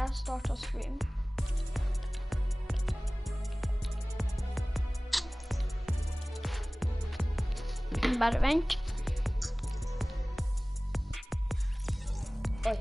jeg starta stream. Bare vent. Oi.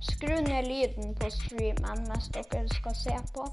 Skru ned lyden på streamen mens dere skal se på.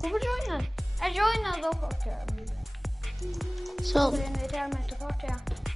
Hvorfor joiner Jeg joina dere. Sånn. Dere inviterer meg til partyet.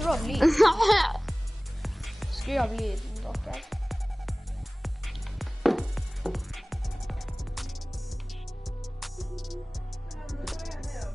Skru av lyden. Skru av lyden, dere.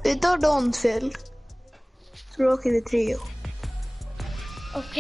Vi tar Dawnfill. Så råker vi trio. OK.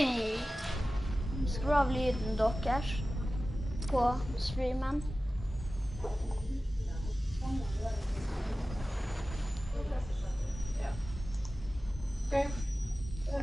Skru av lyden deres på streamen.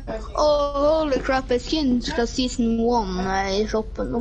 Oh, holy crap, jeg syns fra season 1 er i shoppen nå.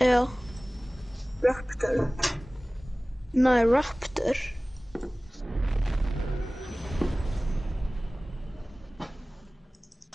Ja. Raptor. Nei, Raptor.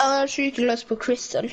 Jeg har sykt lyst på Crystal.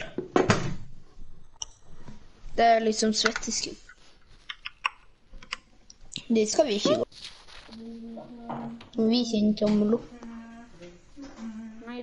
Det er liksom svetteskudd. Det skal vi ikke gå. Vi kjenner tommel opp.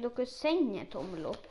Dere sender tommel opp.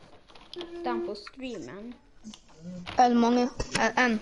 Den på streamen. Er det mange? Er det En.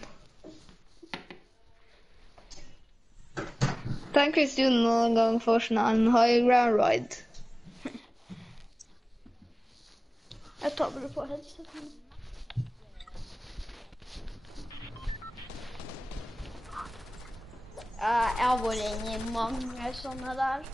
Tenk hvis du noen gang får sånn en high ground ride. Jeg tar bare på headsetet. Uh, Jeg har vært inne i mange sånne der.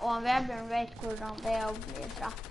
Og han Vebjørn vet hvordan det er å bli drept.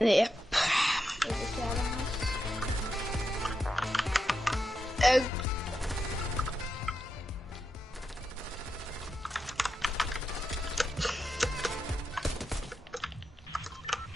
Jepp. Jeg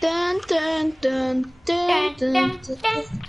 Dun, dun, dun, dun, dun, dun.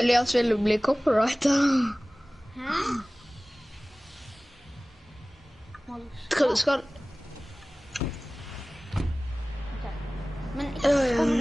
Elias vil bli copyrighta.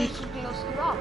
Ikke til å skru av?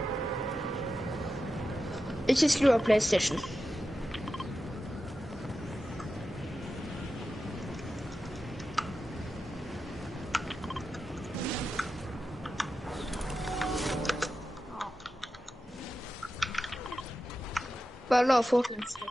Ikke skru av PlayStation. Ja. Bare la Fortnite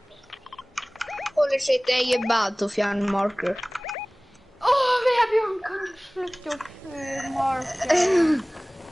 Holy shit, jeg er bad til å fjerne marker. Å uh, marke?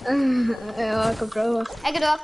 ja, jeg kan prøve. Jeg er død.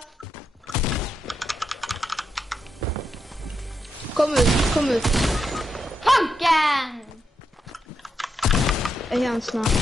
Kom ut, kom ut. Tanken! Jeg er snart.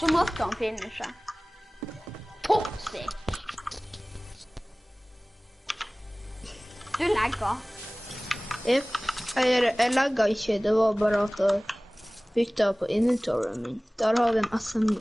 Så måtte han finne seg. Toxic. Du legger. Jepp. Jeg, jeg legger ikke, det var bare at bytta på inventoryen min. Der har vi en SMG.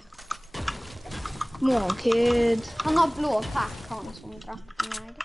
Come on, kid. Han har blå pack, han som drepte meg.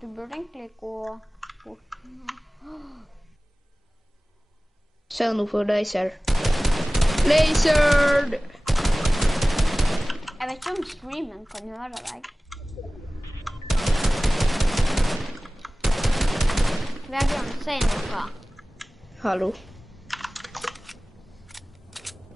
Du burde egentlig gå bort. Se nå for laser. Laser! Jeg vet ikke om streamen kan høre deg. Vebjørn, si noe. Hallo.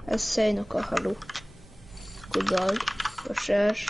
Jeg sier noe, hallo. God dag. Hva skjer?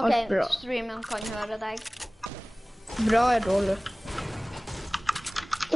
Alt okay, bra. streamen kan høre deg. Bra er dårlig.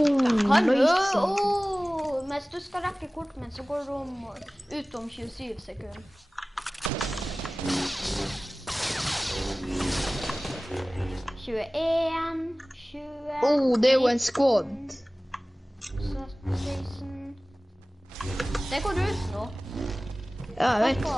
Oh, Hallo! nice. Oh, mens du skal rekke kortet mitt, så går du om, ut om 27 sekunder. Tjueen, tjue Oh, det er jo en squad. 16 Det går ut nå. Ja, jeg vet. På.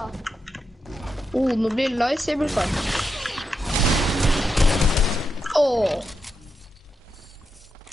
Oh, nå blir det lightsaber-kamp. Åh.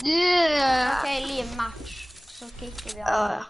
Yeah. OK, liv match. Så kicker vi av ja.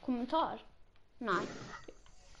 Kommentar? Nei.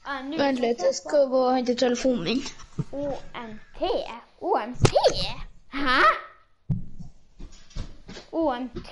Ah, nu Vent litt, jeg skal gå og hente telefonen min. OMT? OMT? Hæ? OMT?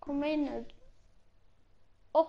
Kom inn og Å,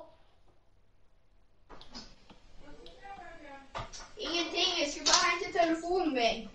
Ingenting, jeg skal bare hente telefonen min.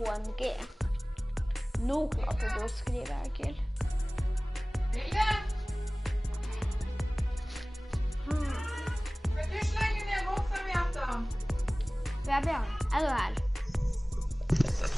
OMG. Nå klarte du å skrive, Egil. Våpenhjelta? Vebjørn, er du her?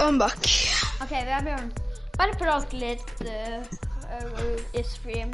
I'm back. OK, Vebjørn. Bare prat litt uh, uh, i stream.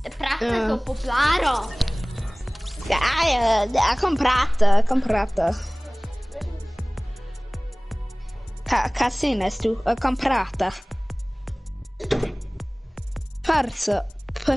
Det presses Ja. opp på plæra. Jeg, jeg kan prate, jeg kan prate. Hva, hva synes du? Jeg kan prate. Perse... P...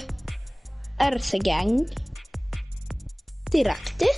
Ersegang. Direkte.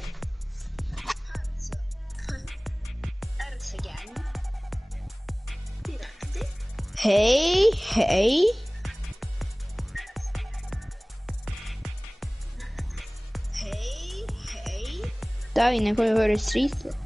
Hei, hei. Hei, hei. Der inne kan vi høre street.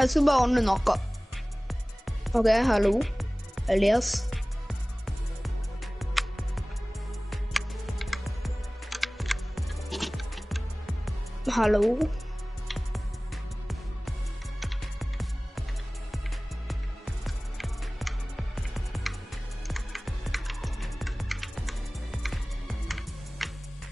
Jeg skal bare ordne noe. OK, hallo. Elias. Hallo.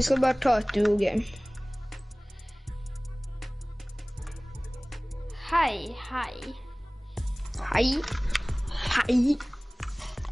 Vi skal bare ta et duogame. Hei, hei. Hei. Hei.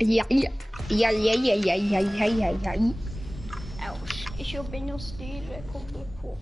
Ja, ja. Ja, ja, ja, ja, ja, ja. Jeg orker ikke å begynne å styre kommer på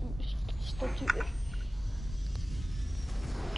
statur.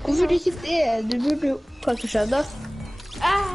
Hvorfor ikke det? Du burde jo Hva som skjedde? Ah.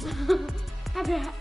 Jeg ble.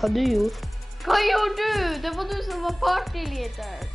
Hva du gjorde? Hva gjorde du? Det var du som var partyleder.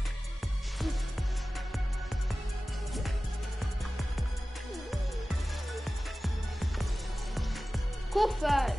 Hvorfor?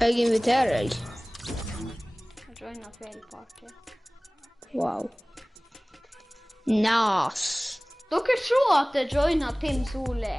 Jeg inviterer deg. Jeg joina feil party. Wow. Nas. Dere så at jeg joina Tim Soli.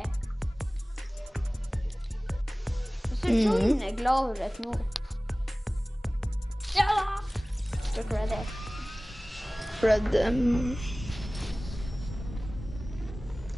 Og så Mhm. joiner jeg Glavret nå. Ja da! Dere er det. Fred um,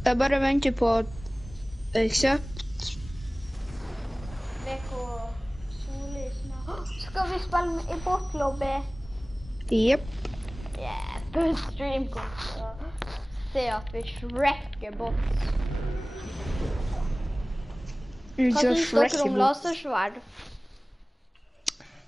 Jeg bare venter på. VK Solli snart. Skal vi spille i båtlobby? Jepp. Yeah, på stream se at vi shrekker bots. Hva syns dere om lasersverd?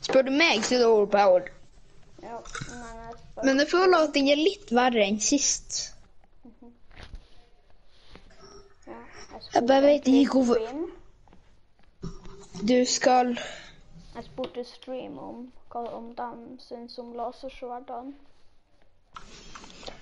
Spør du meg, så er det overpowered. Ja, men jeg spør. Men jeg føler at den er litt verre enn sist. Ja, jeg Jeg bare vet ikke hvorfor- stream. Du skal Jeg spurte stream om hva om de syns om lasersverdene.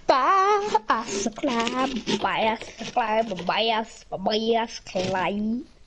Klab, bass, klab, bass, bass, klei.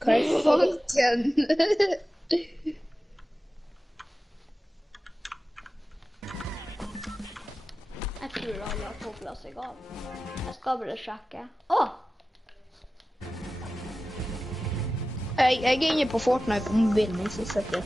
Hva er faen? Jeg tror han har kobla seg av. Jeg skal bare sjekke. Å! Jeg, jeg er inne på Fortnite på mobilen min, så jeg.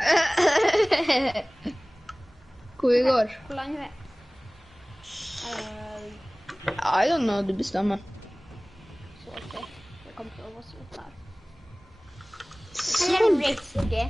Hvor vi går? Hvor lang er uh, I don't know, du bestemmer. Så ok, Jeg kan prøve oss ut her. Sånn. Eller risky.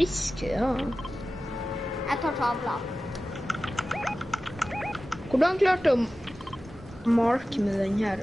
Fiske, ja. Jeg tar tavla. Hvordan klarte du å mark med den her.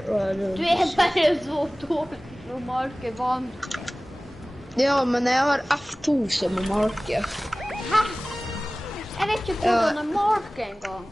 Du er bare så dårlig til å marke vann. Ja, men jeg har F2 som å marke. Hæ? Jeg vet ikke hvordan jeg marker engang.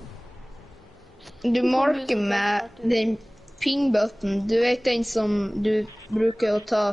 Du marker med den ping-button. Du vet den som du bruker å ta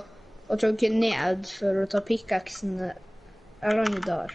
og trykke ned for å ta pickaxen. Jeg lander der.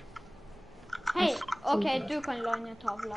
Hei, OK, du kan lande tavla.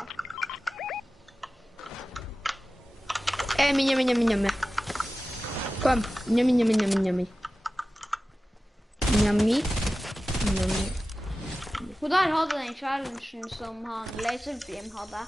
Eh. Kom. Njami, njami, njami, min. Njami. Njami. Hun der hadde den challengen som han Laserbeam hadde.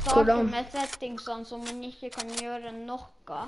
Starte med settingsene som man ikke kan gjøre noe.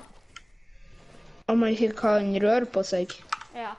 Om man ikke kan røre på seg. Ja.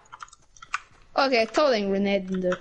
OK, ta den grenaden, du.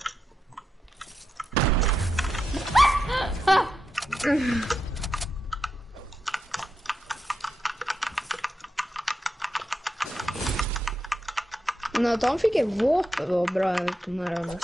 Men at han fikk et våpen, var bra imponerende.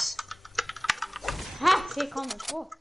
Hæ? Fikk han et våpen?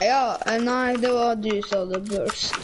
Ja, eh, nei, det var du som hadde burst.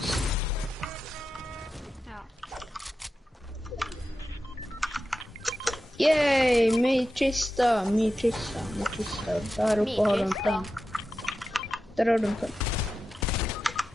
Yay, mye kista, mye kista, mye kista. Der oppe har du en plan. Der har de plan.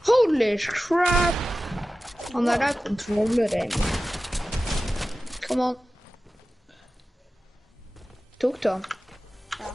Holy crap! Han er der kontroller Amy. Kom an. Tok du han? Ja.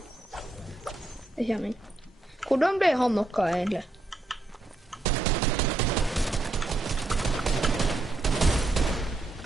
Jeg kommer inn. Hvordan ble han noe, egentlig?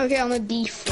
OK, han er defo.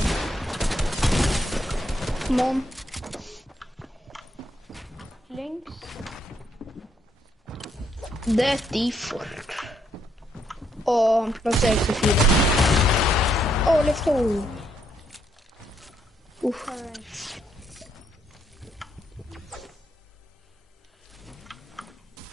An. Links. Det er default. Og plasserer seg fire. Å, let's go. Uff.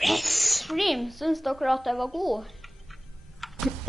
Yes! Stream, syns dere at jeg var god?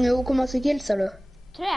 Jo, hvor mange kills har du? Tre?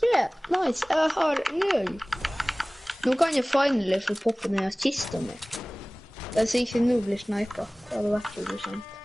Tre. Nice. Jeg har null. Nå kan jeg finally få poppe ned kista mi. Jeg ikke nå blir snipa. Det hadde vært interessant.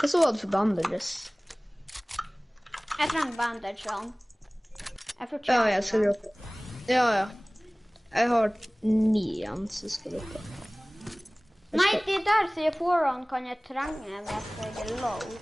Hva så var det for bandages? Jeg trenger bandagene. Jeg Ja, jeg skal droppe. Ja, ja. Jeg har ni igjen, så skal du droppe. Nei, de der sier foran kan jeg trenge hvis jeg er low.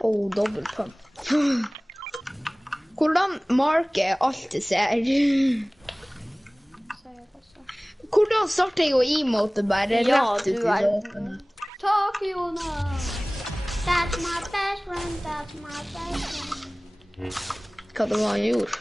Oh, double pump. Hvordan marker jeg alt jeg ser? Hvordan starter jeg å emote bare Ja, rett ut i du våpenet? Takk, Jonas. That's my best friend, that's my best friend. Hva det var han gjorde?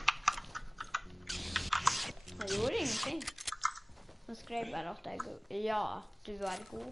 Han gjorde ingenting. Han skrev bare at jeg. Ja, du er god.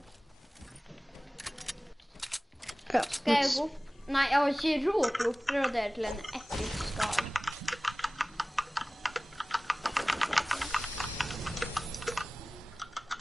Ja. Skal jeg gå opp? Nei, jeg har ikke råd til å oppgradere til en epic skar.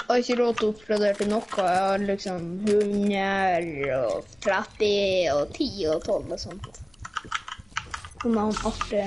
Jeg har ikke råd til å oppgradere til noe. Jeg har liksom 100 og 30 og 10 og 12 og sånt. Som er artig.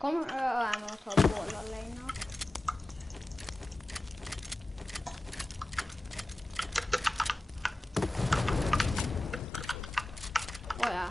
Kom, øh, jeg må ta bål alene. Å ja.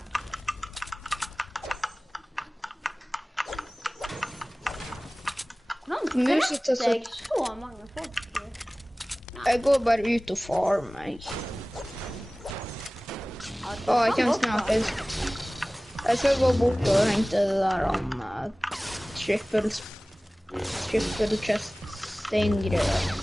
Nå drepte jeg så mange folk? Jeg går bare ut og farmer. jeg. Det Å, jeg kommer snart. Jeg, skal gå bort og hente det der um, triple, triple chest steingreier.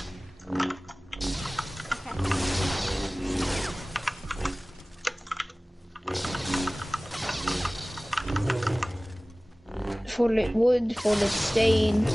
Få litt wood, få litt stein.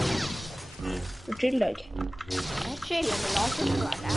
For tillegg. Jeg chiller med lasersverdet.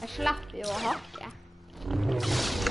Jeg slipper jo å hakke.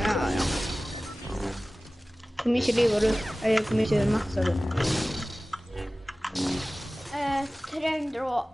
Ja, ja. Hvor mye liv har du? Eller hvor mye mest har du? Eh, 318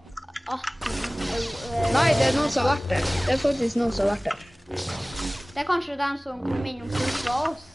eh, Nei, det er noen som har vært der. Det er faktisk noen som har vært der. Det er kanskje den som kom inn og pusha oss.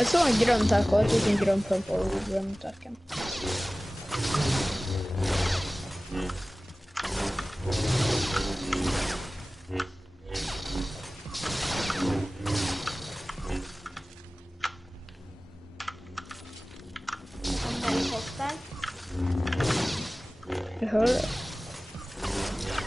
Jeg så en grønn taco, og jeg tok en grønn pump over grønn tacken. Som helikopter. Jeg hører det.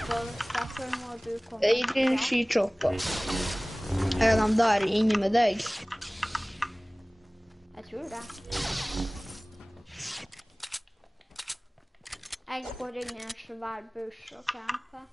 Så derfor må du komme Adrian skytropper. Er de der inne med deg? Jeg. Jeg går inn i en svær buss og camper.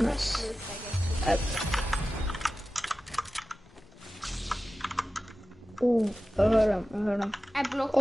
Nice. Oh, jeg hører dem, jeg hører dem. Jeg Åh, Oh,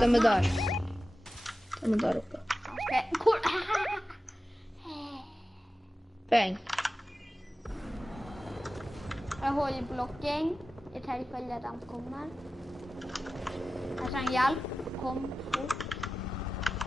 de er der. De er der oppe. Ok, Hvor? Bang. Jeg holder blokking i tilfelle de kommer. Jeg trenger hjelp. Kom opp.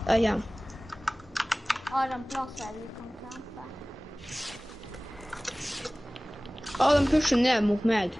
Er hjemme. Har de plass her vi kan campe? Ja, de pusher ned mot meg.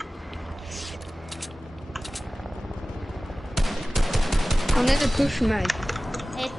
Han er pusher meg.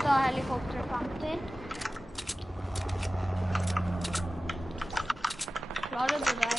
Og helikopter 50. Klarer du det?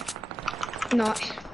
Nei.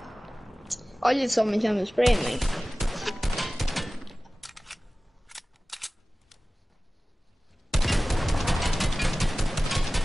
Alle sammen kommer og sprayer meg.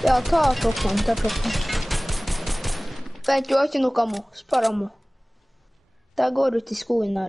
Ja, ta klokken. ta klokken. Vent, du har ikke noe ammo. Spar ammo. Der går du til skogen der.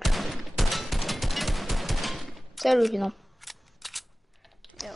Ser du ikke noe? Jo.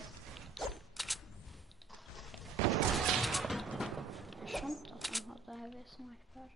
Jeg skjønte at han hadde heavy sniper.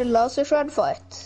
Nei, laser blir fight.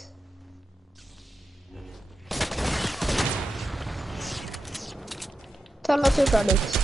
Ta Ta lasersverd ut.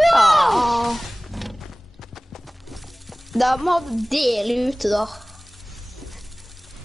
Ja. De hadde del ute, da.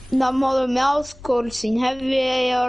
De hadde Mouse sin Heavy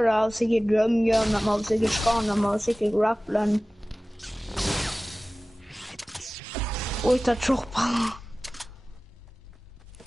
de hadde sikkert Drumgun, de hadde sikkert Scan, de hadde sikkert Grapplen. Oi, ta troppen.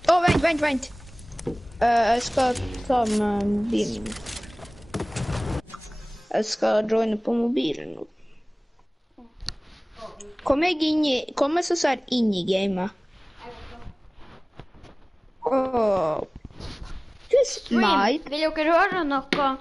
Å, vent, vent, vent. Uh, jeg skal ta med bilen. Jeg skal joine på mobilen nå. Kom jeg inn i Kom jeg så sær inn i gamet? Åh. Just meg. Vil dere høre noe?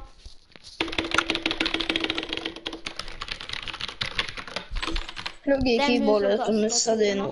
Plugg i keyboardet, til musa di nå.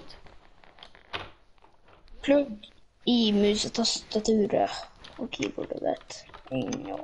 Plugg i musetastaturet og keyboardet ditt. Ja.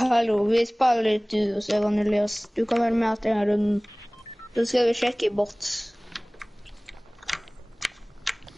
Hallo, vi spiller litt du og Stefan Elias. Du kan være med etter denne runden. Da skal vi sjekke bots.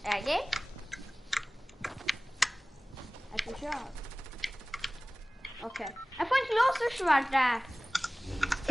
Er jeg? Jeg tror ikke jeg har. OK. Jeg fant lasersverdet.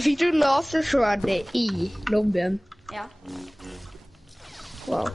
Fikk du lasersverdet i lobbyen? Ja. Wow.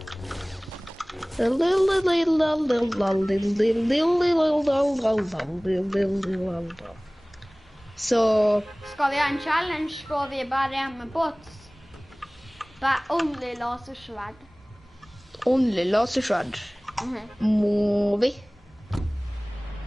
Så Skal vi ha en challenge, går vi bare hjem med bots. Bare only lasersverd. only lasersverd Mhm. må vi.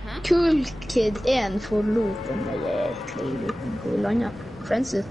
Hæ? Cool Kid 1 forlot den egentlig uten hvor Frenzy.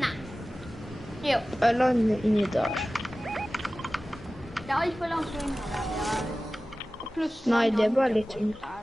Nei. Jo. Jeg lander inni der. Det er altfor langt unna der vi. Og pluss Nei, det er bare litt unna.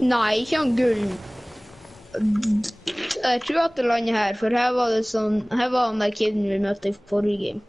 Nei, ikke han Gullen. Jeg tror at det lander her, for her var det sånn Her var han der kiden vi møtte i forrige game.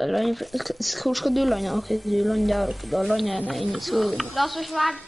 Lander- Hvor skal du lande? Ok, du lander der oppe. Da lander jeg inni inne i oss Lasersverd.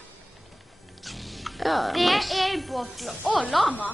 Ja, Det nice. er båt. Å, lama.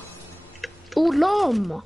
Oh, lama.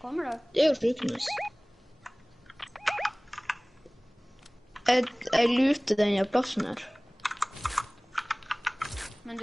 Kommer du? Det er jo sjukt Jeg, jeg luter den plassen her.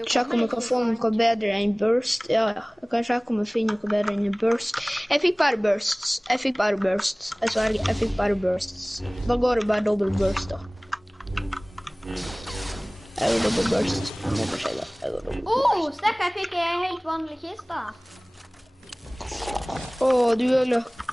Sjekk om jeg kan få noe bedre enn burst. Ja, ja. Jeg kan sjekke om jeg finner noe bedre enn burst. Jeg fikk bare bursts. Jeg fikk bare bursts. Jeg sverger, jeg fikk bare bursts. Da går det bare dobbelt burst, da. Jeg går double burst. Jeg må bare si. Jeg går double Oh, stikk, jeg fikk en helt vanlig kiste. Å, du har,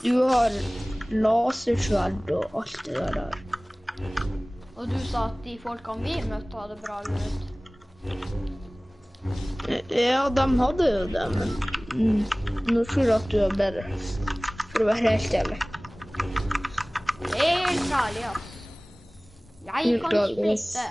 du har lasersverd og alt det der der. Og du sa at de folkene vi møtte, hadde bra lut. Ja, de hadde jo det, men mm, nå tror jeg at du er bedre. For å være helt ærlig. Helt ærlig, ass. Jeg kan splitte.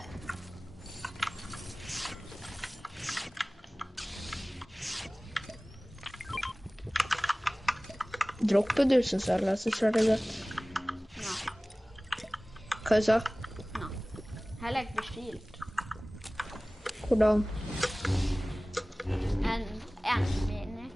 Dropper du, syns jeg. Lasersverd er godt. Nei, Hva jeg sa nei. Heller ikke bestilt. Hvordan? En, en mini.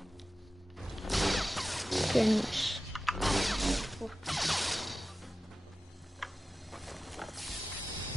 Finish.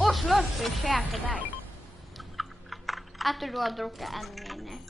Og slurpy skjer til deg. Etter du har drukket en mini.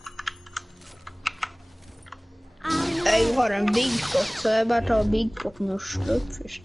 Jeg har en big pot, så jeg bare tar big poten og slår opp først.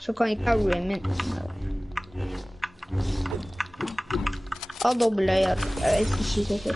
Så kan jeg carry min. Ha dobbelt eier. Jeg vet ikke hvorfor.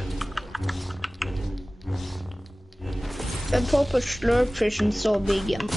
Jeg popper slurpfishen så big igjen.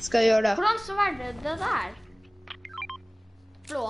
Skal jeg gjøre det? Hvordan sverd var det der? Blå.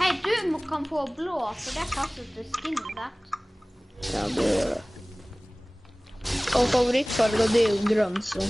Hei, du kan få blå, for det passer til skinnet. Ja, det gjør det. Og favorittfarga, det er jo grønn, så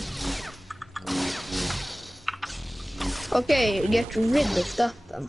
OK, get rid of that then.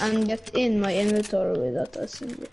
And get in my inventory with that assembly.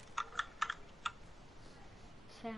Se.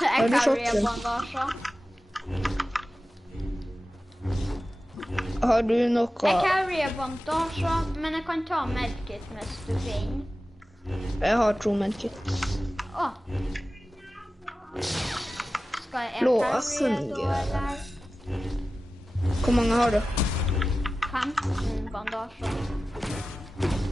Jeg Har du carrier shotgun? bandasjer. Har du noe Jeg carrier bandasjer, men jeg kan ta melket hvis du finner. Jeg har to melket. Å. Skal jeg Blå carrier SMG. eller? Hvor mange har du? 15 bandasjer.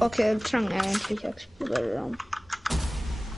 OK, jeg trenger egentlig ikke eksplodere.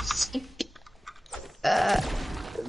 Sikk. Eh,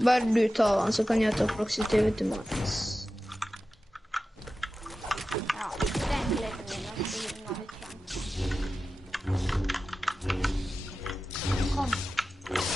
bare du tar den, så kan jeg ta proxitivity til Ja,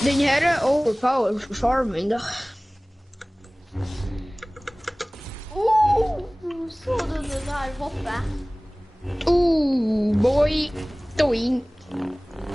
Den her er overpowered for farming, da. Oh, så du det der hoppet? Oh, boy. Doing.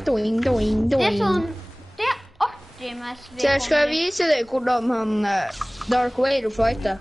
Doing, doing, Det er sånn Det er artig med vi Så jeg skal vise deg hvordan han eh, Dark Vader fighter.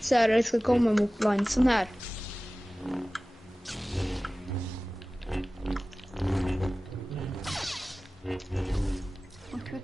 Se her, jeg skal komme mot land sånn her.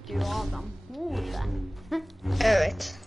Av dem hodet. Jeg vet.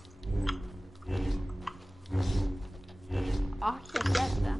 Jeg har ikke sett det.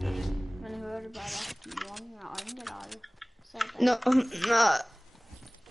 Men jeg hører bare at mange andre har sett det. Nå, nå.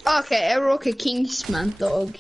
OK, jeg rocker Kingsman dog.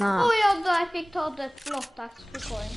Å oh, ja, da jeg fikk tatt et blått XP-coin.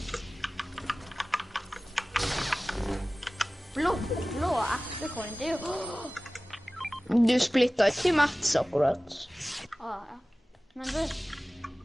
Blå, blå XP-coin, det er jo Du splitta ikke Mats akkurat. Å ja. Men du,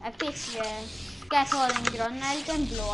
jeg fikk eh, Skal jeg ta den grønne eller den blå?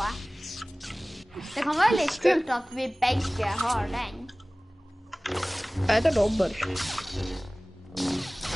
Det kan være litt kult at vi begge har den. Er det dobbel.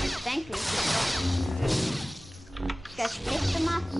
Ikke bra. Skal jeg splitte, Mats?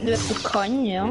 Du vet du kan, ja.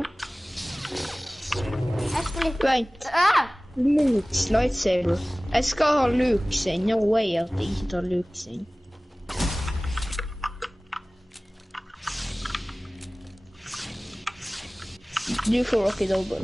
Jeg splitter Vent. øh! Luke's lightsaber. Jeg skal ha Luke sin. No way at jeg ikke tar Luke sin. Du får Rocky dobbel.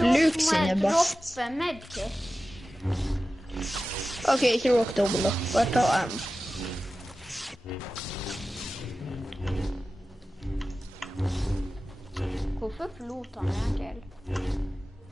Luke sin er best. OK, ikke rock dobbel, da. Bare ta en. Hvorfor forlot han egentlig?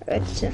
Jeg vet ikke.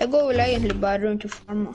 Jeg går vel egentlig bare rundt og farmer.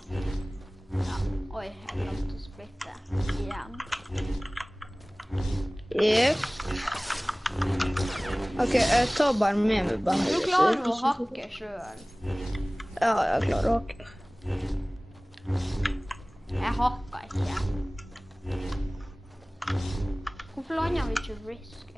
Ja. Oi, jeg glemte å splitte igjen. Yep. OK, jeg tar bare med meg Du klarer å hakke sjøl. Ja, jeg klarer å hakke. Jeg hakka ikke. Hvorfor landa vi ikke Risk?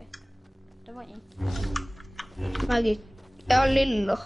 Det var ikke Magic. har lilla.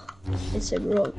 Det ser bra ut.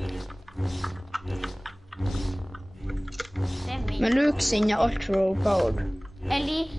Men Luke sin er ultra overpowered. Jeg lik...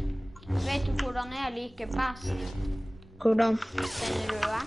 Vet du hvordan jeg liker best Hvordan? den røde?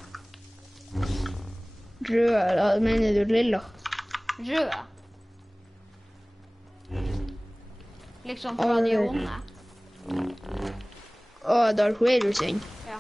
Røde? da mener du lilla? Rød. Liksom fra de onde. Og Dark Vader sin. Ja.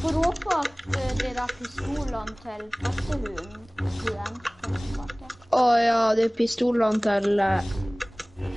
Får håpe at det de der pistolene til huen kommer tilbake. Å ja, det er pistolene til uh,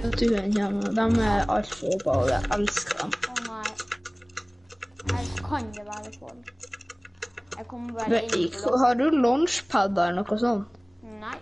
Naturen kommer. De er altfor og Jeg elsker dem. Å nei. Her kan det være folk. Jeg kommer bare inn har du launchpad eller noe sånt? Nei.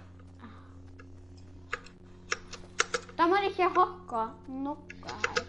De har ikke hakka noe her.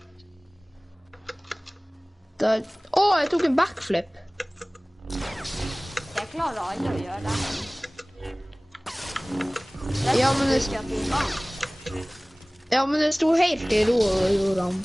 Da... Å, jeg tok en backflip. Det klarer alle å gjøre. Det Ja, men det-. Ja, men det sto helt i ro og gjorde han.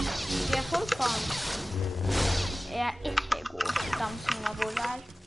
De folkene er ikke gode, de som har vært der.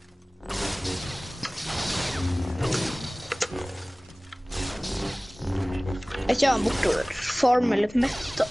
Jeg kommer bortover. Farme litt metal.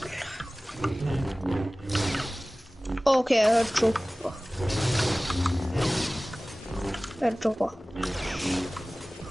OK, jeg Hører Jeg har choppa.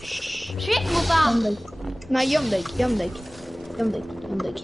Skyt mot deg. Nei, gjem deg. Gjem deg. Gjem deg. Gjem deg.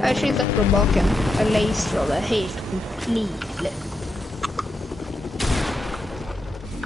Jeg skyter fra baken. Jeg leisra det helt completely.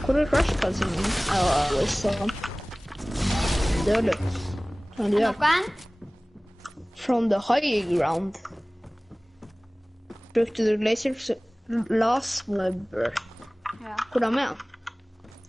Hvor er crashpadsen min? Oh, den. Dør du? Hva du gjør? Noen? From the high ground. Brukte du laser... Lasmubber. Ja, Hvordan er han?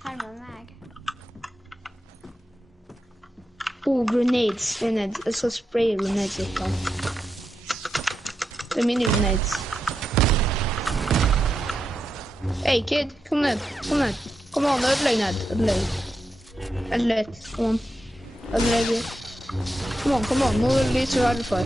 her med meg. Oh, grenades. Grenades. Jeg skal spraye grenades litt. da. Det er mini grenades. Hey, kid. Kom ned. Kom ned. Kom an, ødelegg ned. Ødelegg. Ødelegg. Kom an. Ødelegg. Kom an, kom an. Nå lyser verden for.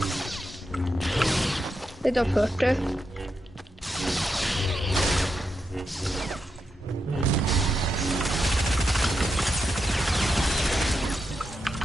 Litt opphørt, du.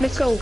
Let's go.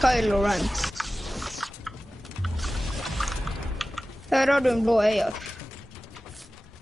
Kylo Ren. Her har du en blå eier.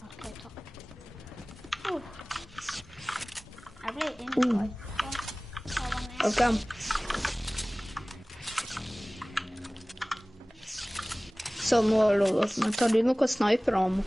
Ok, takk. Oh. Jeg ble come. Sånn, har jeg lov å Tar du noe sniper om?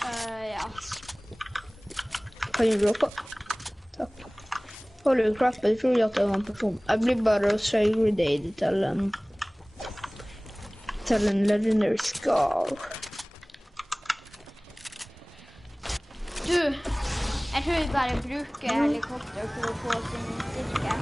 Uh, ja. Kan du droppe? Takk. Holy crap, jeg tror ikke at det var en person. Jeg blir bare å segregate til en til en legendary scar. Du, jeg tror vi bare bruker helikopter for å få sin styrke.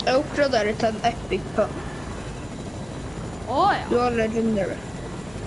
Jeg oppgraderer til en epic pump. Å ja. Du har legendary.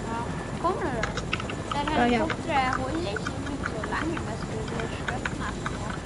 ja. Kommer du? Det ja. helikopteret holder ikke ut så lenge hvis du blir skutt nesten.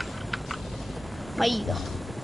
Nei da.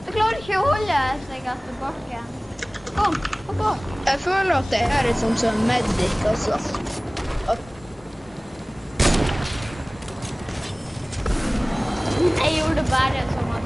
Det klarer ikke å holde seg etter bakken. Kom, hopp på. Jeg føler at det her er sånn som en medic, altså. At Jeg gjorde det bare som at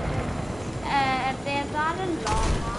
eh, Det der en lama.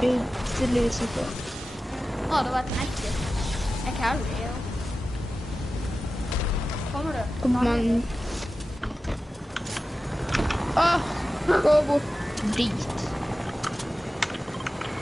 Du tydeligvis ikke Å, det var et merke. Jeg carry jo. Kommer du? Kom man Å, gå bort dit.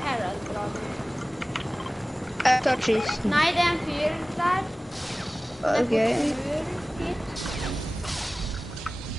Her er det bra. Jeg tar kisten. Nei, det er en fyr der. Det er OK. en fyr hit.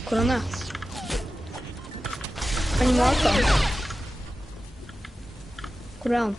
Hvordan er det? Han i magen. Hvor er han?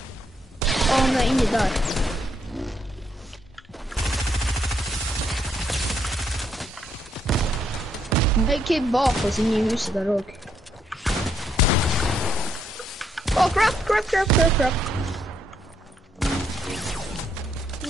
Å, han er inni der. Det er en kid bak oss inni huset der òg. Å, crap, crap, crap, crap, crap.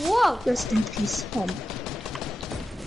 Wow! Rest in peace, han.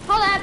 Ha det!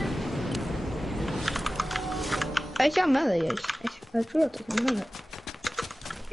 Jeg kommer med deg, jeg. Jeg, jeg tror at jeg kommer med deg.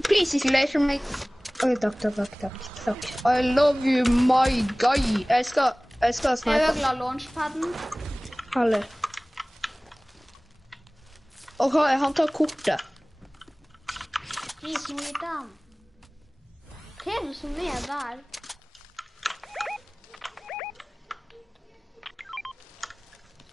Please, ikke leser meg. Oi, takk, takk, takk, takk, takk. I love you, my guy. Jeg skal, jeg skal Jeg snipe. øgla launchpaden. Heller. Og hva er han tar kortet? Drit som i den. Hva er det som er der?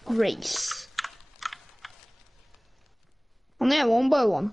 Grace. Han er one by one.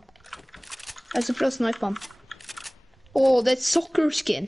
Jeg skal prøve å snipe han. Er et soccer skin.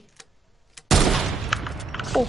Oh,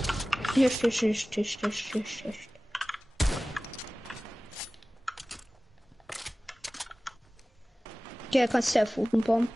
yes, yes, yes, yes, yes, yes, yes. Ok, jeg kan se foten på han.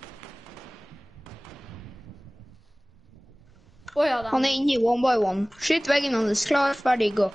Oh, ja. Han er inne i one by one. Skyt veggen hans. Klar, ferdig, gå.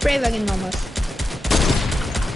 Spray veggen hans.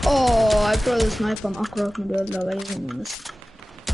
Åh, jeg prøvde å snipe han akkurat når du ødela veggen hans.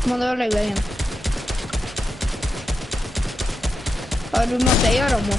Man ødelegger veggen. Har du masse eierammo?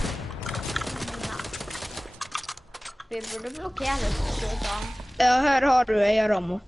Vi burde blokkere skudene. Ja, her har du eierammo.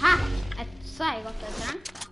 Hæ? Jeg sa jeg at jeg trengte?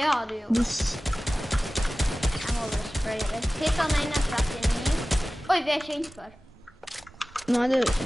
Ja, du gjorde jeg. må bare spraye det. Fikk han ene 39? Oi, vi er ikke innenfor. Nei, det ikke.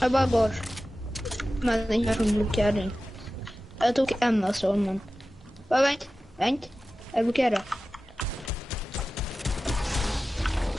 Jeg bare går Men ikke som blokkering. Jeg tok en av stormen. Bare vent, vent. Jeg blokkerer.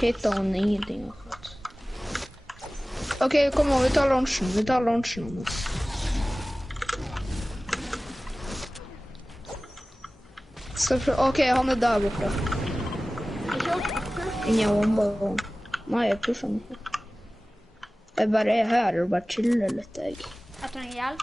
Hitta han ingenting akkurat. OK, kom an, vi tar lunsjen. Vi tar lunsjen prøve- OK, han er der borte. Ingen vannballong. Nei, jeg pusher han ikke. Jeg bare er her og bare chiller litt, jeg. Jeg trenger hjelp.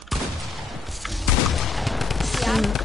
Hjelp.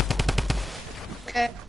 OK. Bring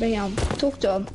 han. Tok du han?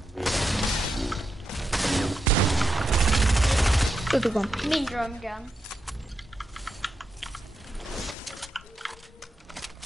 Du tok han. Min drum gun.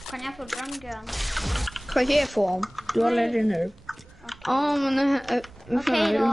Kan jeg få drum gun? Kan ikke jeg få den? Du har allerede nerve. Å, men jeg, jeg, jeg Ok, da.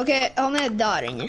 OK, han er der inne.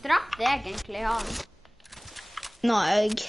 Drepte egentlig han. Nei, jeg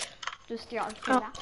Du stjal Ja. til det.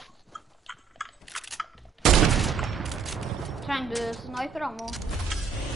Trenger du sniperammo?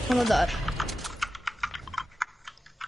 Han er der.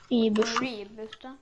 I bushen. Reboote.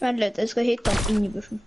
Vent litt, jeg skal hitte han inni bushen.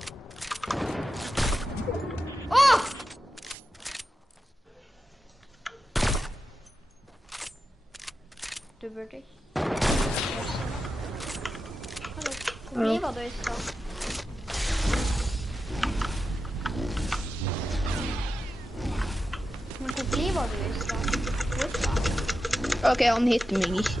OK, han hitter meg ikke.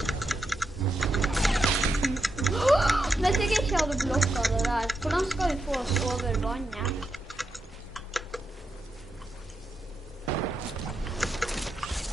Hvis jeg ikke hadde blokka det der, hvordan skal vi få oss over vannet?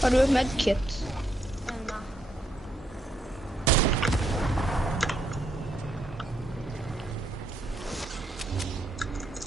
Har du et medkit? Nei.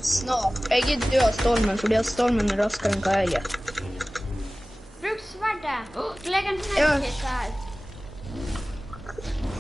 Snart. Jeg er død av stormen fordi at stormen er raskere enn hva jeg er. En Ja. knekkitt der.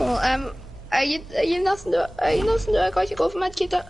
Og, em, jeg, gir jeg er nesten død. Jeg er nesten død. Jeg kan ikke gå for medkitet.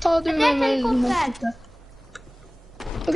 Ta du med meg medkitet. OK.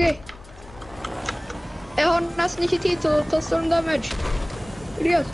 Jeg har nesten ikke tid til å ta storm damage. Elias.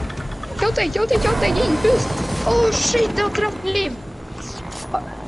Kjatt deg, kjatt deg, kjatt deg inn. Pust. Å, shit, jeg har 13 liv.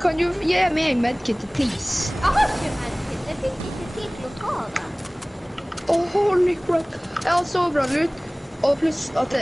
Kan du gi meg medkitet, please? Jeg har ikke medkit. Jeg fikk ikke tid til å ta det. Å, holy crap. Jeg har så bra lut. Og pluss at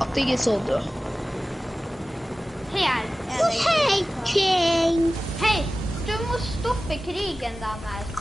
at jeg er så død. Her er det. Hei, King. Hei, du må stoppe krigen deres.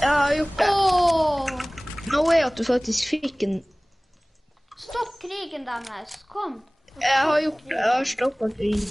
Jeg har gjort det. Oh. Nå er at du faktisk fikk en Stopp krigen deres. Kom. Jeg har gjort det. Jeg har stoppet krigen.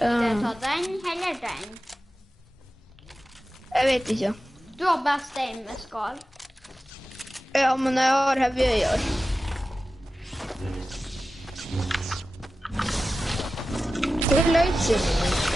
Skal jeg Um, ta den eller den? jeg vet ikke. Du har best aim med skall. Ja, men jeg har heavy øyer. Hvor er lightsaberen min?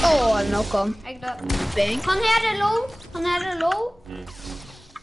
Å, er dør. Bing. Han her er low. Han her er low.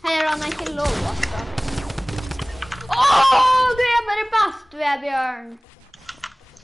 Her er han ikke low, altså. Åh, du er bare best, Vebjørn.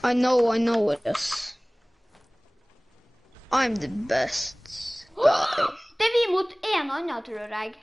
I know, I know it is. I'm the best guy. Det er vi mot en annen, tror jeg.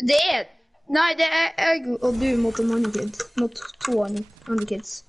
Det er Nei, det er jeg og du mot en annen kid. Mot to andre kids.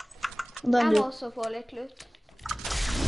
Jeg må også få litt lut.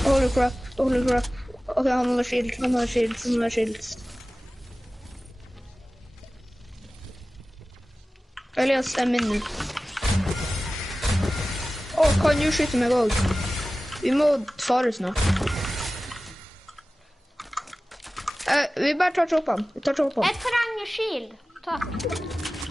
Holy crap, holy crap. Ok, han har shield, han har shield, han har shield. Elias er min nå. Å, kan du skyte meg òg? Vi må fare snart. Uh, vi bare tar toppene. Vi tar choppene. Jeg trenger shield. Takk.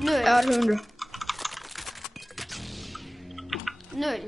Null. Jeg har 100. Null.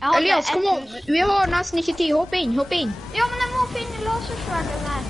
Jeg hadde Elias, kom on. Vi har nesten ikke tid. Hopp inn, hopp inn. Ja, men jeg må finne lasersverdet der.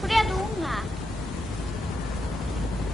Hvor er det unge?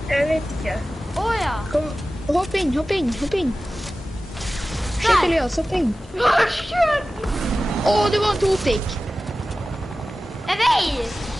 Jeg vet ikke. Å ja. Kom, hopp inn, hopp inn, hopp inn. Shit, Elias, hopp inn. Hva oh, Å, det var en totik! Jeg vet! Jeg er så dum.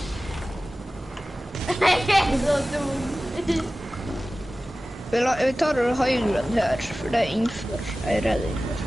Vi, tar og høygrønn her, for det er innenfor. Jeg er redd innenfor.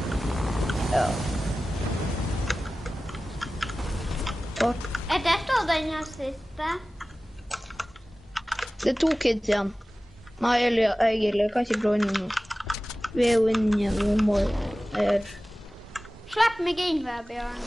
Ja. Og Er dette den siste? det er to kids igjen. Nei, eller Elia, jeg kan ikke joine nå. Vi er jo inne igjen, vi må her. Slipp meg inn, Vebjørn.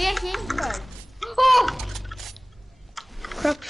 Vi er ikke innenfor. Oh! Crap.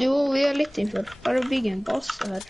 Jo, vi er litt innenfor. Bare bygge en base her.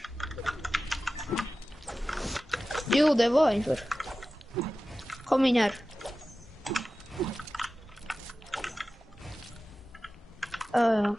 Jo, det var innenfor. Kom inn her. Ja.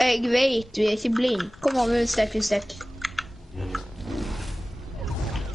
Jeg vet vi er ikke blind. Kom an, vi stekk, vi stekk.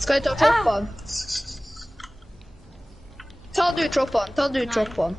Skal jeg ta troppene? Ta du troppene, ta du troppene.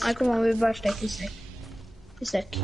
Nei, kom an, vi bare stekk, i stekk. Vi stekk.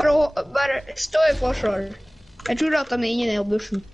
Bare, bare stå i forsvar. Jeg tror at de er inne i bussen.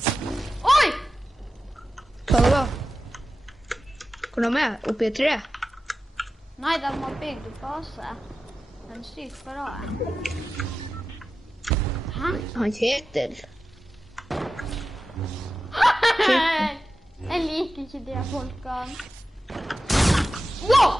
bushen. Oi! Hva det var? Hvor de er? Oppi et tre? Nei, de har bygd base. Den sykt bra. Hæ? Han Kjetil. Jeg liker ikke de folkene. Wow!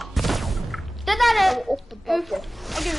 Det der er Uff. Jeg er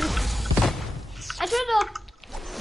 ute. Jeg trodde at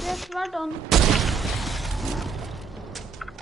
det er sverdene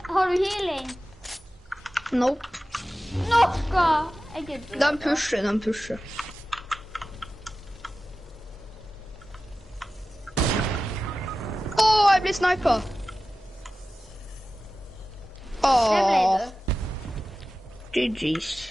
Har du healing? Nope. Noe! Jeg er død. De pusher, de pusher. Å, jeg blir snipa! Du. GG's.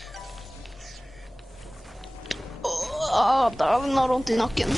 Åh, dæven har vondt i nakken.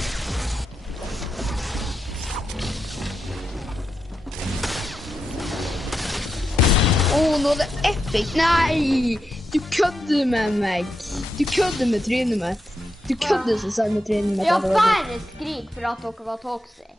Åh, nå er det epic. Nei! Du kødder med meg. Du kødder med trynet mitt. Du kødder så selv med trynet mitt. Ja, bare skrik for at dere var toxic.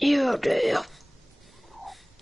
Gjør det, ja.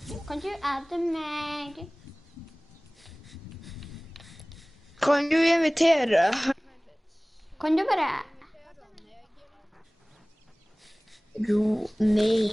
Kan du adde meg? Kan du invitere? Kan du bare Jo, nei.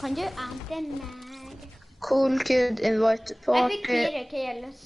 Kan du adde meg? Cool kid, invite Jeg fikk party. fire kills.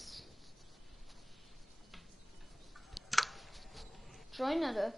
Joiner du?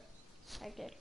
Sikkert.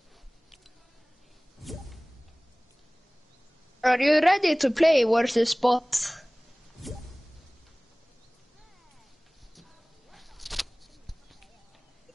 Are you ready to play versus bot?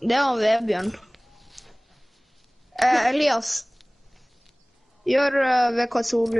Det var Vebjørn. Eh, Elias. Gjør uh, VK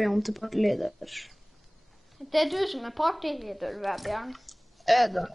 om til partileder. Det er du som er partyleder, Vebjørn. Er det?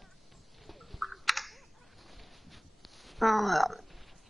Ah, ja.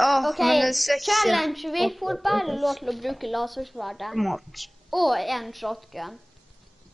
Åh, OK, challenge. Vi får bare lov til å bruke lasersverdet. Og en shotgun.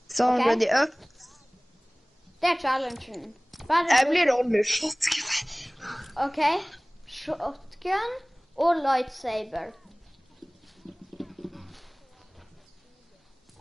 Så ble ready up. Det er challengen. Bare Jeg blir aldri shotgun. OK. Shotgun og lightsaber.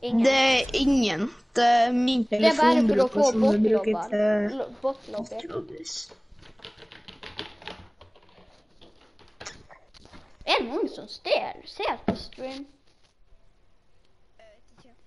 Ingen. Det er ingen. Det er min Det er bare for å få. Botlobber. Er det noen som ser, ser på stream?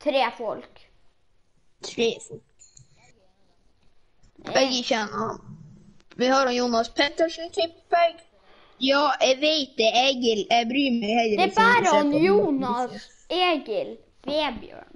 Tre folk. Tre folk. Begge kjenner. Vi har Jonas Pettersen, tipper jeg. Ja, jeg vet det, Egil. Jeg bryr meg heller ikke. Det er om bare han Jonas, Egil, Vebjørn.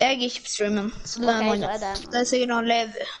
Jeg er ikke på streamen, så det er en annen. Det er sikkert han lever.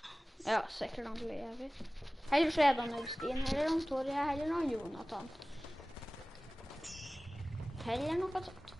Ja, sikkert han lever. Heller så er det han Augustin, heller han Torje, heller han Jonathan. Eller noe sånt.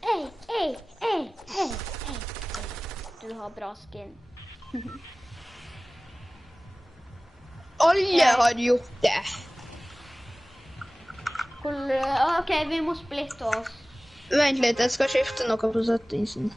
Ei, ei, ei, ei, ei. Du har bra skin. Alle har gjort det. OK, vi må splitte oss. Vent litt, jeg skal skifte noe på settingsen.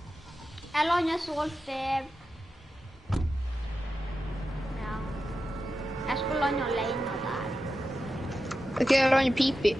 Jeg lander solfev. Ja. Jeg skal lande alene der. Ok, jeg lander pipi.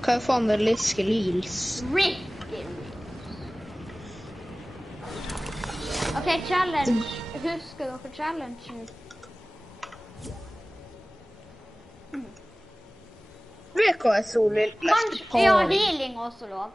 Hva faen Liske Lils? Ricky. OK, challenge. Husker dere challengen? Så litt Kanskje Ja, healing også lov.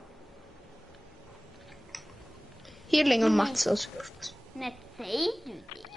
Healing og Mats har spurt. Nei, sier du det?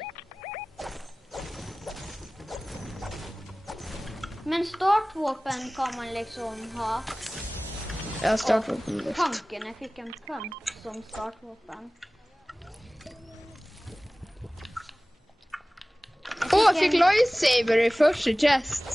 Men startvåpen kan man liksom ha. Ja, startvåpen. Og tanken, jeg fikk en pump som startvåpen. Å, jeg fikk lightsaber i første chest.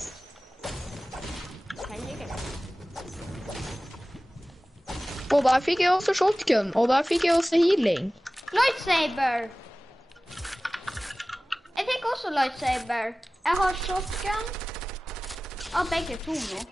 Og der fikk jeg også shotgun, og der fikk jeg også healing. Lightsaber! Jeg fikk også lightsaber. Jeg har shotgun. Av begge to nå.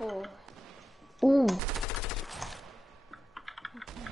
Åh. Oh.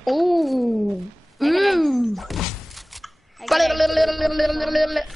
Oh. Jeg er redd. Mm. Jeg er redd.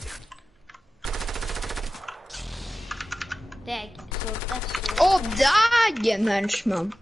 Deg, så det Å, dægen, henchman.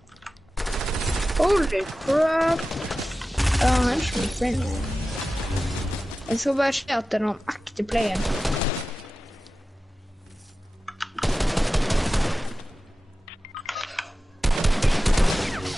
Holy crap. Ja, henchman sin. Jeg skal bare se at det er noen ekte player.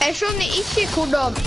Jeg skjønner ikke hvordan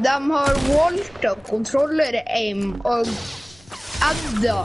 de har valgt å kontrollere aim og adda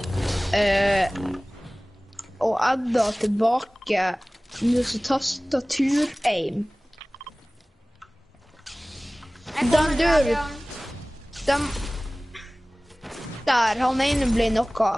eh, og adda tilbake noe tastatur-aim. Jeg Da dør du. De Der, han ene ble noe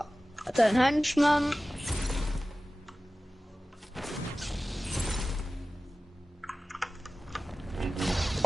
til en henchman.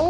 Å,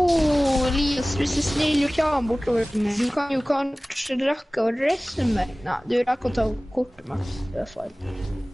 Elias, hvis du snill, du han bortover til meg. Du kan jo kanskje rekke å reise meg. Nei, du rekker å ta kortet mitt, i hvert fall.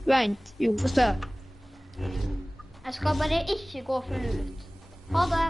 Vent, jo, få se. Jeg skal bare ikke gå for lut. Ha det.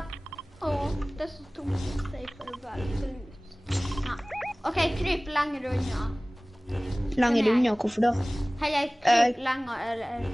Å, det er så tungt å si for å være for lut. OK, kryp lenger unna. Lenger unna, hvorfor da? Heller kryp kryp lenger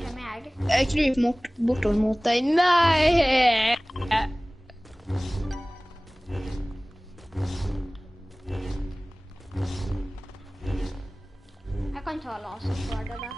til meg. Jeg kryper mot, bortover mot deg. Nei! Jeg kan ta lasersverdet der.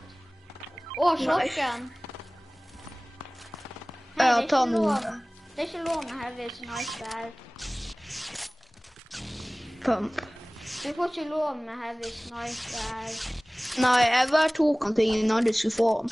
Å. Nei, Ja, ta noe. Det er ikke lov med heavy sniper. Pump. Du får ikke lov med heavy sniper. Nei, jeg bare tok han til ingen andre skulle få han.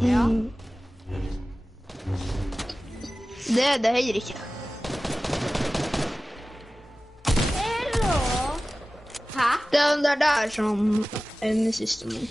Ja. Mm. Det er det heller ikke. Hello. Hæ? Det er den der der som ender siste min.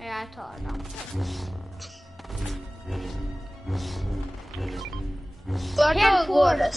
Jeg tar den. Helt det.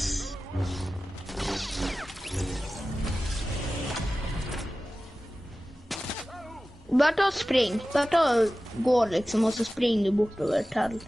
Bare ta og spring. Bare ta og gå, liksom, og så springer du bortover til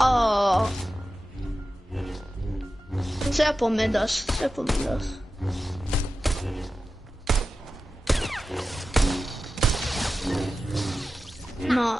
ah. Se på middags. Se på middags. Nå.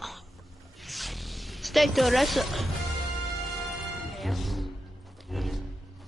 Stek til å reise.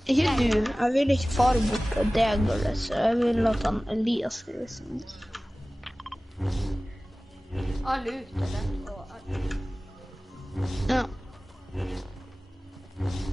Ikke du. Jeg vil ikke fare bort til deg og lese. Jeg vil at han Elias skal lese. Alle ute der. Og alle. Ja.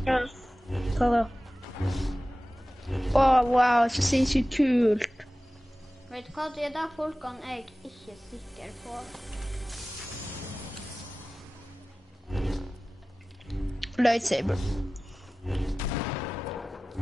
Ja. Hva da? Å, wow, så sinnssykt kult. Vet du hva, det er de folkene jeg ikke er sikker på. Lightsaber. Oh,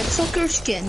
et sockerskin.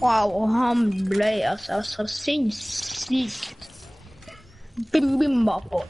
Wow, og han ble altså så sinnssykt. Bim bim bapo.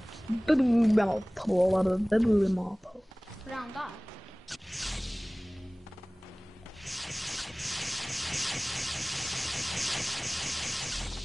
Bim bim bapo. Bim bim bapo. For han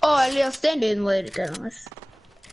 Å, Elias, den lyden var irriterende.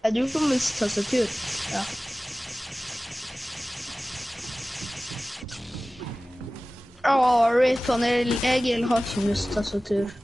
Er du på tastatur? Ja. Å, han er Egil har ikke musetastatur.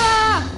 Ah!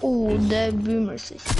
Oh, det er boomer sist.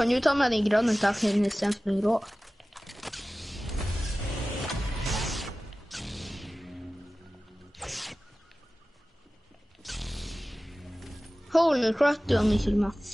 Kan du ta med den grønne takken istedenfor den grå? Holy crap, du har mye Mats.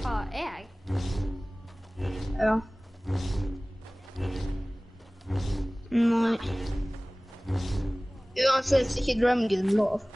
Hva jeg? Ja. Nei. Uansett ikke Drumgun lov.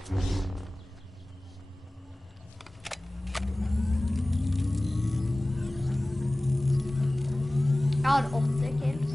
Jeg har åtte kills.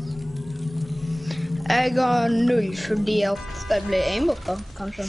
Jeg har null fordi at det ble aimbot, da, kanskje.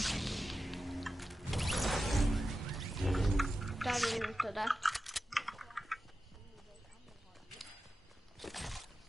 Der er du ute der.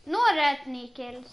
Nå er det et ni kills.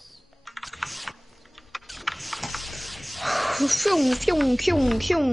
Fjong, fjong, fjong, fjong.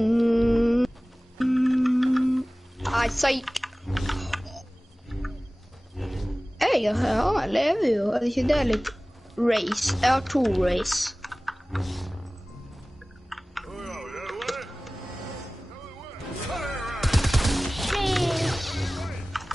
Nei, psyk. Jeg, ja, jeg lever jo. Er ikke det litt race? Jeg har to race.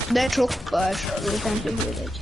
Det er tropper så du kan ikke bry deg.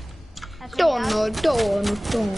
Don og don og don.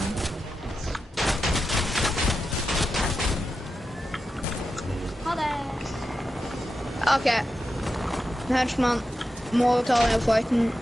Ha det. Ok. Henchman må ta den fighten.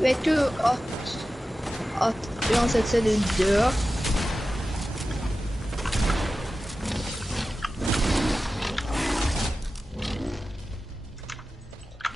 Vet du at at uansett så er du død?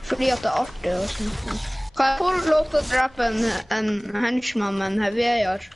Fordi at det er artig og sånt. Kan jeg få lov til å drepe en, en henchman med en heavy-eier?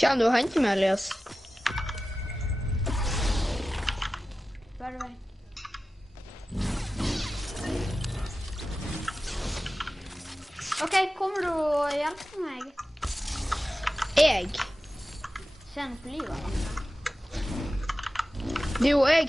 Kommer du og henter meg, Elias?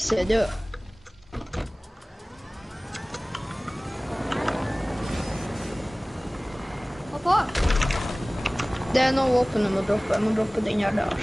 Som er død. Hopp på. Det er noe våpen jeg må droppe. Jeg må droppe den her der.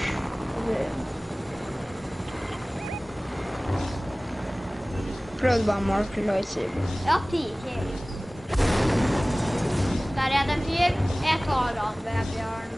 Prøvde bare å marke lightsaber. Ja, ti. Der er det en fyr. Jeg tar han, Vebjørn.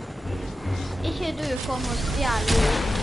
Ikke du kom og stjel.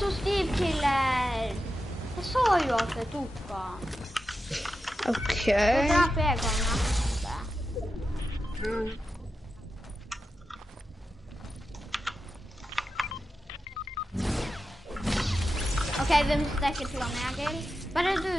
Som Steve Killer. Jeg sa jo at jeg tok han. OK. Så dreper jeg han neste. OK, hvem stikker Egil? Bare du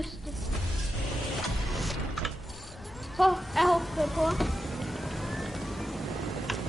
Hopp, jeg hopper på.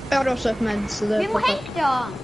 Jeg har også et med, så det Vi må er hente han.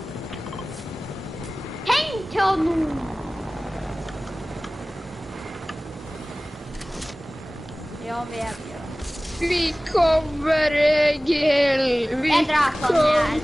Han! Ja, vi er bra. Vi kommer, Egil! Vi Jeg dreper han her.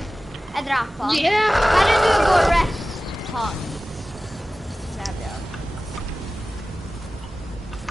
Jeg dreper han. Yeah! er du går rest han.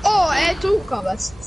Å, oh. Jeg tok han best.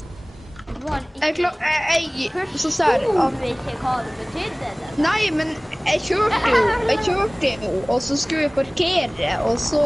Jeg, ikke jeg, jeg så forstod at ikke hva det betydde. Det. Nei, men jeg kjørte jo, jeg kjørte jo, og så skulle jeg parkere, og så,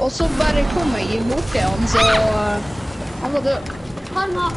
og så bare kom jeg bort til han, så han var død. Han var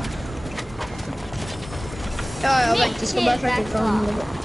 Ja, ja, vent, du skal bare sjekke hva han var.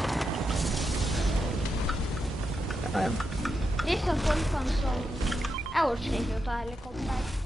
Ja, ja. disse folkene som Jeg orker ikke å ta helikopter.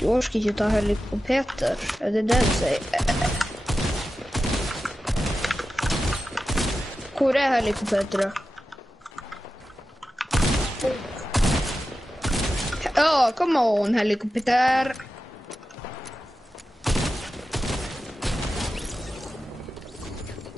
Du orker ikke ta helikopter, er det det du sier? Hvor er helikopteret? Ja, come on, helikopter.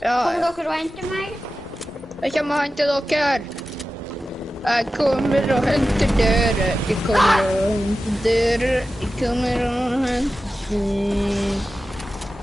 Ja, Kommer dere og henter meg? jeg kommer og henter dere. Jeg kommer og henter dere. Jeg kommer og henter dere. Jeg kommer og henter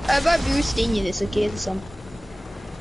Jeg bare booster inn i disse kidsene.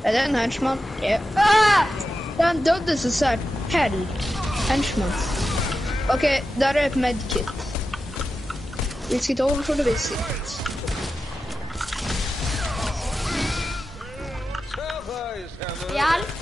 Er det en henchman? Ja. Ah! Den døde så sært. Hell. Henchman. OK, der er et medkit. Vi skal ta over for det visit. Hjelp!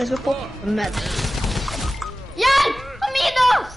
Jeg skal poppe med. Hjelp! Amidos!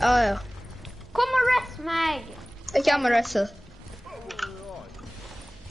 Ja, ja. Kom og rest meg! Jeg kommer og reiser.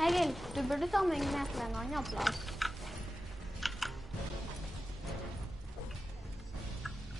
Egil, du burde ta meg med til en annen plass.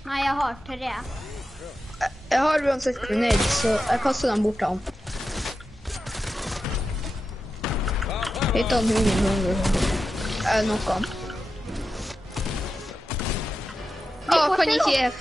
Nei, jeg har tre. Jeg- Jeg har uansett grenade, så jeg kaster dem bort til han. Hitt han ingen hunger. Er det noe han? Å, kan ikke jeg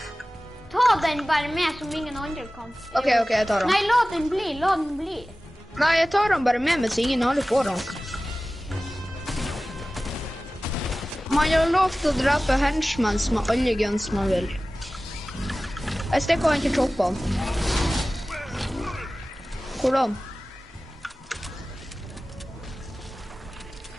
Ta den bare med som ingen andre kan. OK, OK, jeg tar den. Nei, la den bli, la den bli. Nei, jeg tar den bare med meg så ingen andre får den. Man har lov til å drepe henchmans med alle guns man vil. Jeg stikker han til choppene. Hvordan?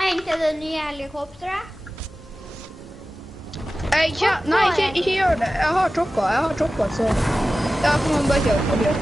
Hente det nye helikopteret. Ikke, nei, ikke, ikke gjør det. Jeg har choppa, jeg har choppa, så Da kan man bare kjøre. det.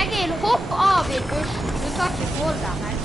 Egil, hopp av i bushen. Du tar ikke få deg her.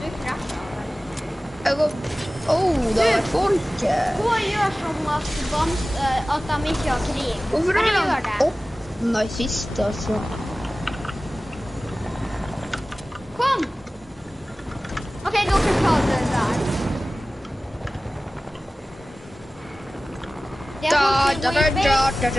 Du krasjer. Jeg går Oh, det er folk her. Gå og gjør som at, eh, at de ikke har krig. Hvorfor har de åpna kista, altså? Kom! OK, dere tar det der. Det er Da, da, da,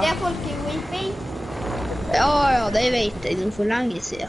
Det er folk i Whipping. Ja, ja, det vet jeg for lenge siden.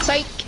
Psyk.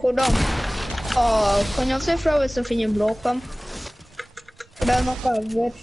Hvordan? Åh, kan jeg se fra hvis jeg finner blåpen? Det er noe over.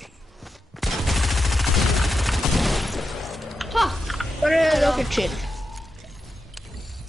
Bare dere chill.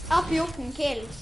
Jeg har 14 kills.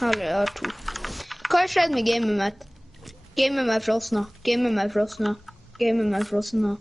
Her jeg har to. Hva har skjedd med gamet mitt? Gamet meg frosna. Gamet meg frosna. Gamet meg frosna.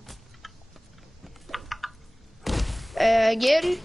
Eh, Gill.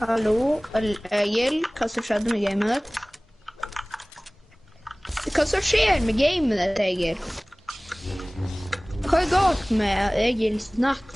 Hallo, El- Gill, Hva som skjedde med gamet ditt? Hva som skjer med gamet ditt, Egil? Hva er galt med Egils nett?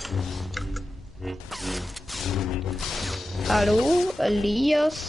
Hallo, Elias.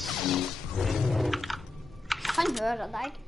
Han hører deg.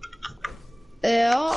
Ja,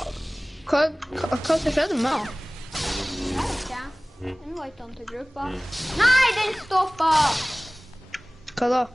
hva, hva, hva som skjedde med han? Jeg vet ikke. Ikke han til gruppa. Nei, den stoppa! Hva da?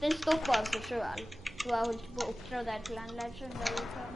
Den stoppa seg sjøl. Så jeg holdt på å oppgradere til en legendary. før.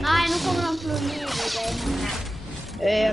Nei, nå kommer han til å live i gamet. Eh,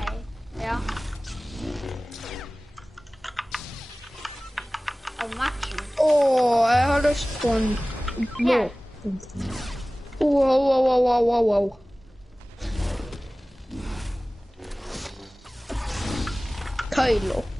Hei. Ja. Av matchen. Åh, jeg har lyst på en blå. Her. Wow, wow, wow, wow, wow, wow. Kylo.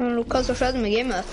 Hva som skjedde med gamet?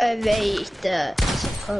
Jeg vet det. Hva?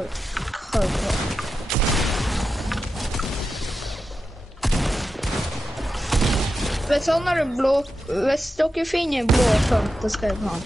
Hvis han har blå Hvis dere finner blå pump, da skal jeg ha den.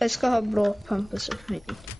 Jeg skal ha blå pump så finner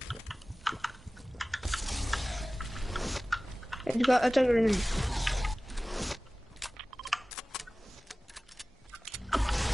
Du hva, jeg tar den.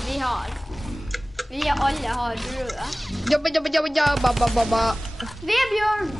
Vi har. Vi alle har røde. Jobba, jobba, jobba, jobba, jobba, ba, ba. Vebjørn!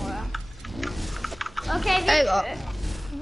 Å, ja. OK, vi,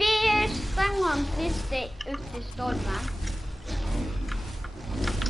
vi stenger han siste ute i stormen.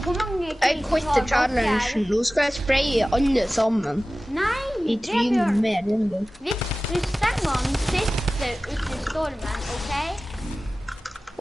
Hvor mange kills har dere? Nå skal jeg spraye alle sammen Nei, i trynet med runden. Hvis du stenger den siste ute i stormen, OK?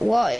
Why?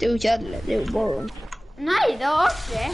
Det er jo kjedelig. Det er jo boring. Nei, det er artig.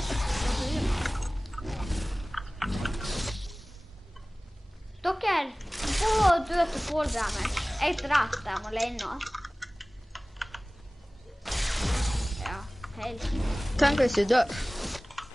Dere, gå og dø til Pål damage. Jeg dreper dem alene. Ja, helt. Tenk hvis du dør.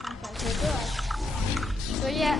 Tenk hvis du dør. Så ja,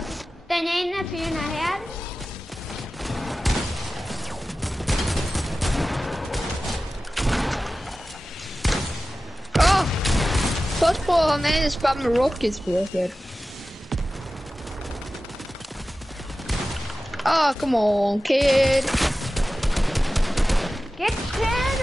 den ene fyren er her. Pass på, han ene spammer rockets på dere. Ah, come on, kid. Get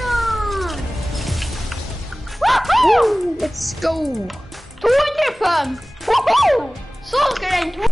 on! Woo, let's go. 200 pump! Woho! Så skal den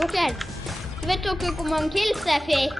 200-pumpen der. Istid. Dere, vet dere hvor mange kills jeg fikk?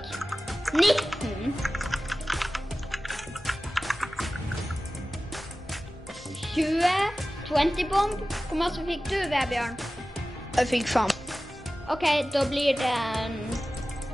19. 20. 20 bomb. Hvor mye fikk du, Vebjørn? Jeg fikk fem. Ok, da blir det en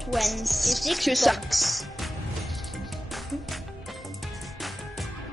26. 26.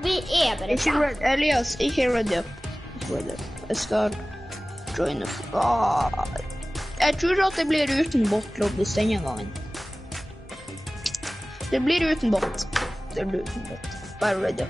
Vi er bare Ikke fem. red, Elias, ikke up. Jeg skal joine the... Ah. Jeg tror at det blir uten bot-lobbies denne gangen. Det blir uten bot. Det blir uten bot. Bare ready up.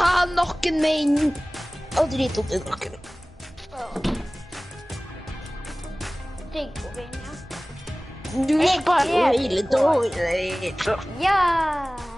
Ah, nakken min! Å, drit opp i nakken. Digg å vinne. Du er hele på. dagen. Ja!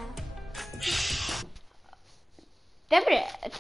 Er bare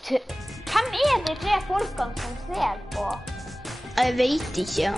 Hvem er de tre folkene som ser på? Jeg vet ikke.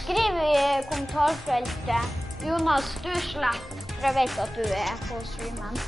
Skriv i kommentarfeltet Jonas, slipper, for jeg vet at du er på streamen.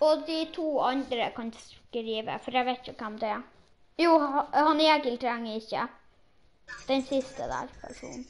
Og de to andre kan skrive, for jeg vet ikke hvem det er. Jo, han Egil trenger ikke. Den siste der personen.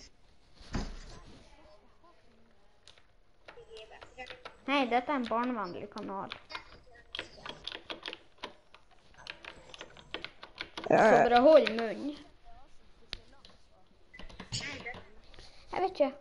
Nei, dette er en barnevennlig kanal. Så bare hold munnen. Jeg vet ikke.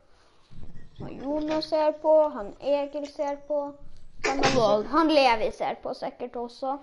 Og Jonas ser på, han Egil ser på. Han, han Levi ser på sikkert også.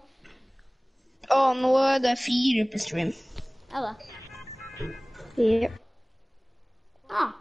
Å, nå er det fire på stream. Er det? Ja. Ah.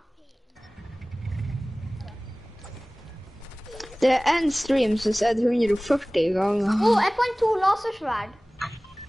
Det er en stream som er 140 ganger. Oh, jeg fant to lasersverd.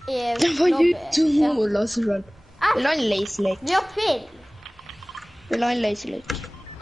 Det var jo to Ja. lasersverd. Vil du en laserlek? Vi har pill! Vil du en laserlek?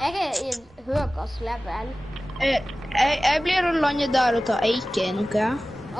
Jeg er i høyest level. Jeg, Jeg, jeg blir å lande der og ta eike noe.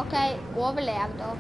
OK, overlev, da.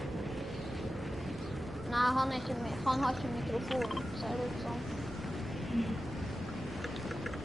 Nei, han, er ikke, han har ikke mikrofon, ser det ut som.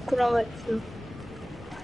Hvordan vet du? Mikrofon viser seg ikke.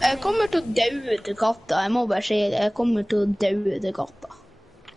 Jeg kommer til å daue til katta. Jeg må bare si det. Jeg kommer til å daue til katta.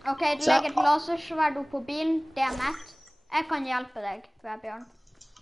OK, du legger et lasersverd opp på bilen. Det er mitt. Jeg kan hjelpe deg, Vebjørn.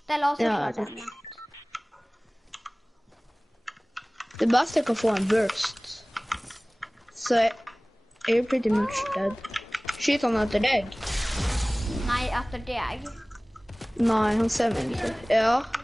Det er lasersverdet. Ja. Det beste jeg kan få en burst. Så jeg er pretty much dead. Skyter han etter deg? Nei, etter deg. Nei, han ser meg ikke. Ja.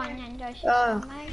Kan ennå ikke Ja, ja. meg.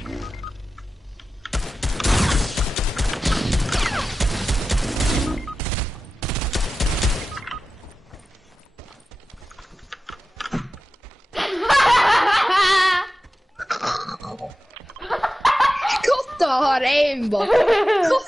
Katta har aimbot.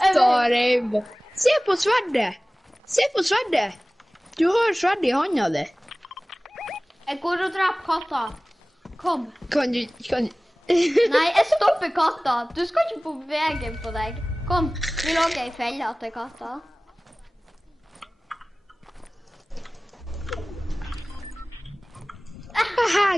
Katta har aimbot. Se på sverdet. Se på sverdet. Du har sverdet i hånda di. Jeg går og dreper katta. Kom. Kan du kan Nei, jeg stopper katta. Du skal ikke få veien på deg. Kom, vi lager ei felle til katta.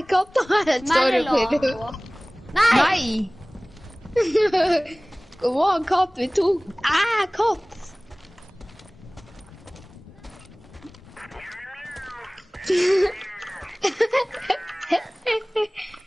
Katta har et Merla. storefilm. Nei! Nei! Det var en katt vi tok. Æ, katt!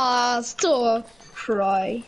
ah, så cry.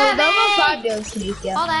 Og da var ferdig å skrike. Ha det.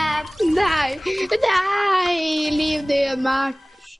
Nei, nei, liv det er match.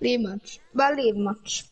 Bare Bare livmatch.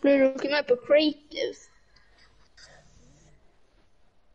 Blir du ikke med på creative?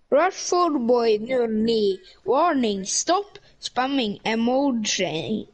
Rushford Boy 09. Warning, stop spamming emoji.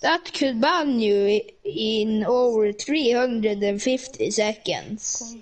That could ban you in over 350 seconds.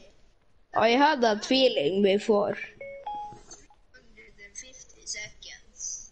I had that feeling before. 150 seconds.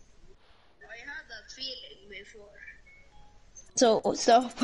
I had that feeling before. So, stop.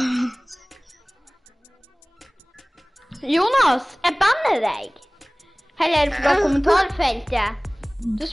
Jonas, jeg banner deg. Heller fra kommentarfeltet. Du!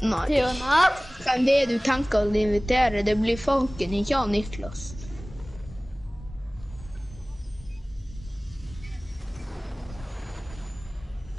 Nei. Jonas. Hvem det du tenker å invitere? Det blir fanken ikke han Niklas.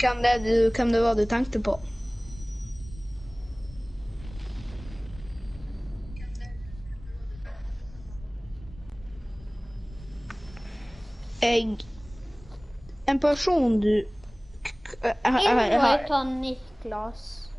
Hvem det, du, hvem det var du tenkte på? Jeg En person du jeg- jeg- jeg- han Niklas.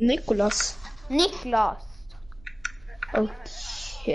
Nikolas. Niklas. OK.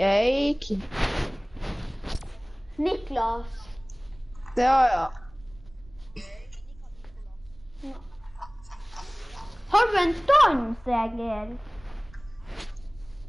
Niklas. Ja, ja. Har du en dans, Egil?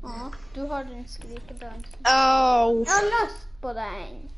Ja, du har en skrikedans. Au. Jeg har lyst på den.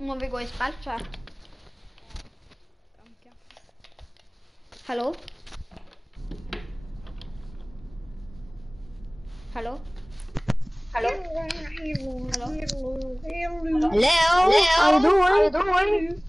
Må vi gå i spillchat? Hallo? Hallo? Hallo? Hallo? Hello. How you doing?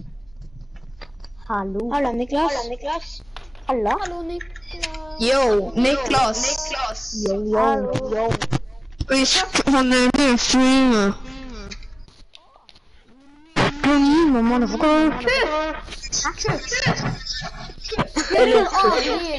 Hallo. Hallo, Niklas. Niklas. Hallo. Hallo, Niklas. Yo, Niklas. Yo, yo, yo. Hvis han er med streamer. Meg motherfucker.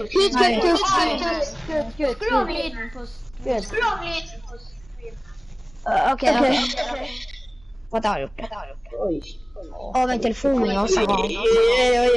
Good, good, Skru av lyden på. Skru av lyden på OK. okay. For at jeg har gjort. Oi. Å, den telefonen min også har. Oi, oi,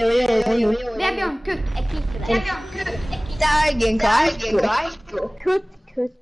oi, oi. Vebjørn, kutt. Jeg klipper deg. Vebjørn, kutt. Jeg Dagen kveiko. Kutt, kutt.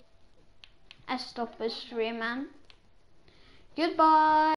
Jeg stopper streamen. Goodbye.